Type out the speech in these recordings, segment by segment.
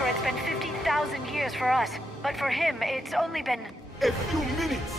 It's been 50,000 years for us, but for him, it's only been... A few minutes!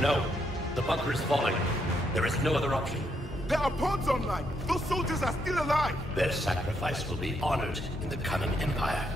No. The bunker is falling. There is no other option. There are pods online! Those soldiers are still alive! Their sacrifice will be honored in the coming Empire.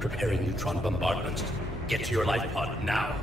Preparing neutron bombardment. Get to your life pod now.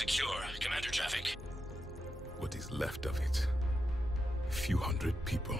Secure. Commander Javik. What is left of it? A few hundred people.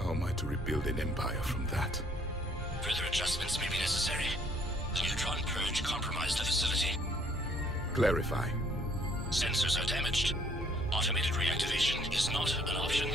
How am I to rebuild an empire from that? Further adjustments may be necessary. The neutron purge compromised the facility. Clarify. Sensors are damaged. Automated reactivation is not an option.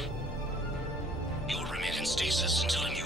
You'll remain in stasis until a new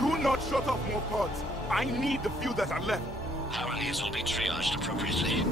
Do not shut off more pods! I need the few that are left! Power needs will be triaged appropriately.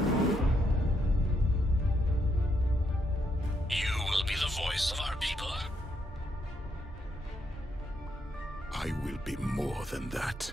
You will be the voice of our people. I will be more than that.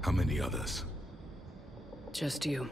How many others? Just you.